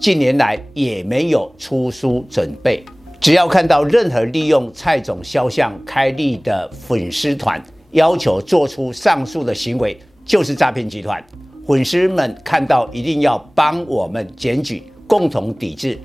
近年来也没有出书准备。只要看到任何利用蔡总肖像开立的粉丝团，要求做出上述的行为，就是诈骗集团。粉丝们看到一定要帮我们检举，共同抵制。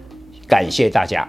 感谢大家。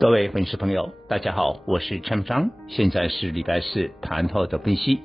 各位粉丝朋友，大家好，我是陈章，现在是礼拜四盘后的分析。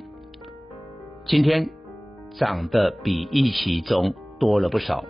今天涨得比预期中多了不少，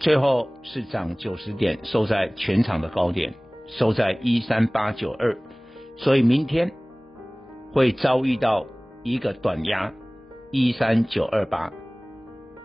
最后是涨九十点，收在全场的高点，收在一三八九二，所以明天会遭遇到一个短压一三九二八，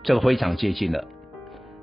这个非常接近了。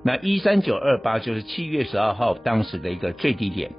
那一三九二八就是七月十二号当时的一个最低点。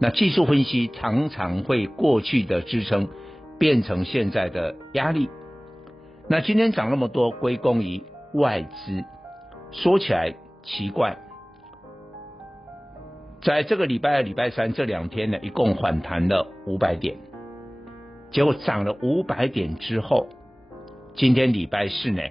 那技术分析常常会过去的支撑变成现在的压力。那今天涨那么多，归功于外资。说起来奇怪，在这个礼拜二、礼拜三这两天呢，一共反弹了五百点，结果涨了五百点之后，今天礼拜四呢，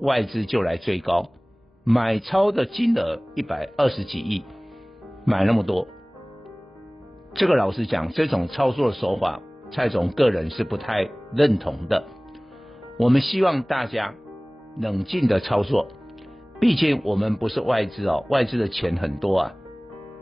外资就来追高，买超的金额一百二十几亿，买那么多。这个老实讲，这种操作的手法，蔡总个人是不太认同的。我们希望大家冷静的操作，毕竟我们不是外资哦，外资的钱很多啊，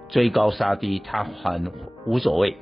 追高杀低他很无所谓。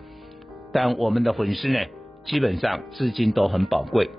但我们的粉丝呢，基本上资金都很宝贵。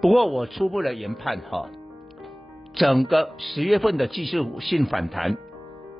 不过我初步的研判哈，整个十月份的技术性反弹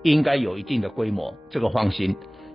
应该有一定的规模，这个放心。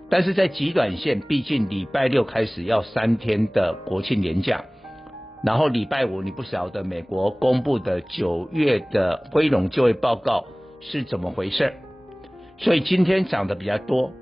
但是在极短线，毕竟礼拜六开始要三天的国庆年假，然后礼拜五你不晓得美国公布的九月的非农就业报告是怎么回事，所以今天涨得比较多，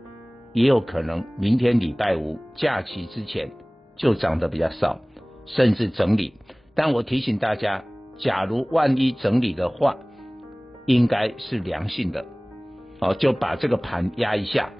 也有可能明天礼拜五假期之前就涨得比较少，甚至整理。但我提醒大家，假如万一整理的话，应该是良性的，好，就把这个盘压一下。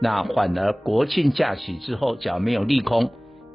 那反而国庆假期之后，只要没有利空，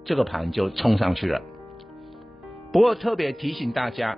这个盘就冲上去了。不过特别提醒大家，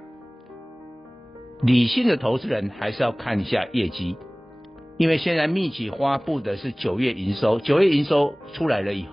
理性的投资人还是要看一下业绩，因为现在密集发布的是九月营收，九月营收出来了以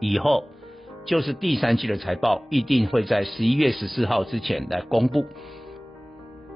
以后，就是第三季的财报，一定会在十一月十四号之前来公布。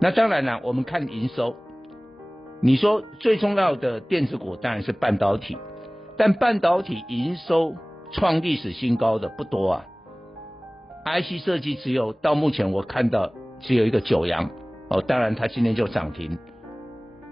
那当然了，我们看营收，你说最重要的电子股当然是半导体。但半导体营收创历史新高的不多啊，IC 设计只有到目前我看到只有一个九阳。哦，当然它今天就涨停。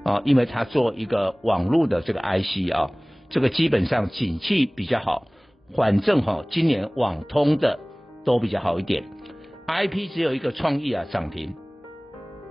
啊，因为它做一个网络的这个 IC 啊，这个基本上景气比较好，反正哈今年网通的都比较好一点，IP 只有一个创意啊涨停，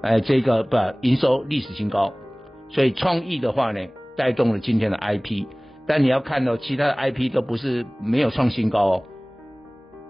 哎这个不营收历史新高，所以创意的话呢带动了今天的 IP。但你要看到其他的 IP 都不是没有创新高哦，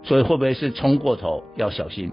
所以会不会是冲过头要小心？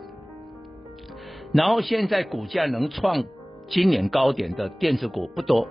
然后现在股价能创今年高点的电子股不多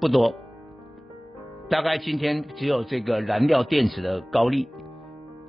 不多，大概今天只有这个燃料电池的高力，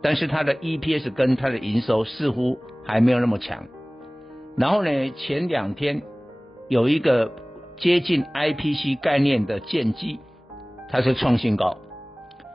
但是它的 EPS 跟它的营收似乎还没有那么强。然后呢，前两天有一个接近 IPC 概念的剑基。它是创新高，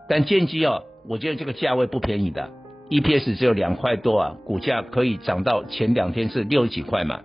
但剑基啊，我觉得这个价位不便宜的，EPS 只有两块多啊，股价可以涨到前两天是六几块嘛，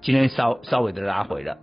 今天稍稍微的拉回了，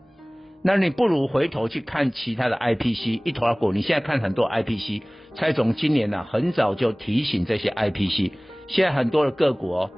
那你不如回头去看其他的 IPC 一头拉股，你现在看很多 IPC，蔡总今年呢、啊、很早就提醒这些 IPC，现在很多的个股哦，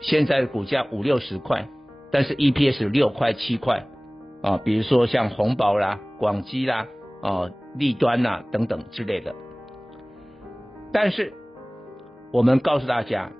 现在股价五六十块，但是 EPS 六块七块啊，比如说像红宝啦、广基啦啊。利端呐、啊、等等之类的，但是我们告诉大家，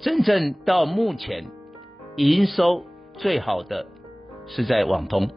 真正到目前营收最好的是在网通，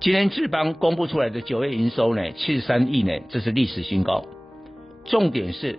今天智邦公布出来的九月营收呢，七十三亿呢，这是历史新高。重点是，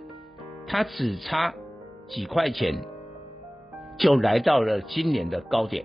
它只差几块钱，就来到了今年的高点。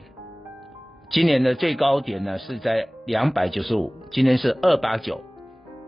今年的最高点呢是在两百九十五，今天是二八九，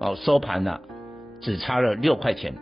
哦，收盘了，只差了六块钱。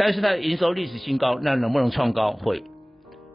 但是它的营收历史新高，那能不能创高？会。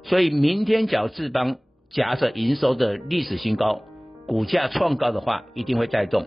所以明天假如智邦夹着营收的历史新高，股价创高的话，一定会带动。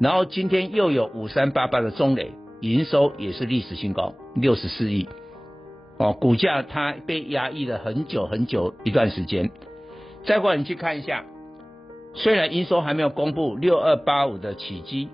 然后今天又有五三八八的中磊，营收也是历史新高，六十四亿。哦，股价它被压抑了很久很久一段时间。再过来你去看一下，虽然营收还没有公布，六二八五的启基，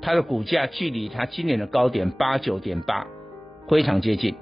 它的股价距离它今年的高点八九点八非常接近，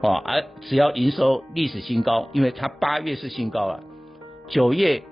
哦，而只要营收历史新高，因为它八月是新高啊，九月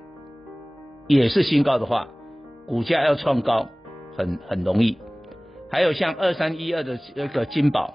也是新高的话，股价要创高很很容易。还有像二三一二的那个金宝，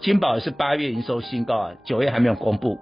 金宝是八月营收新高啊，九月还没有公布，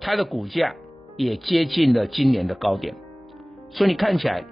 它的股价。也接近了今年的高点，所以你看起来，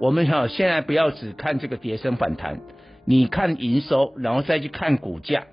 我们哈现在不要只看这个跌升反弹，你看营收，然后再去看股价，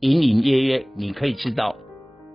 隐隐约约你可以知道，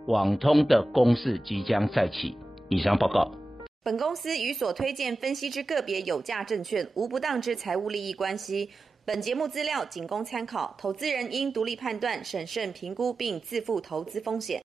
网通的攻势即将再起。以上报告。本公司与所推荐分析之个别有价证券无不当之财务利益关系，本节目资料仅供参考，投资人应独立判断、审慎评估并自负投资风险。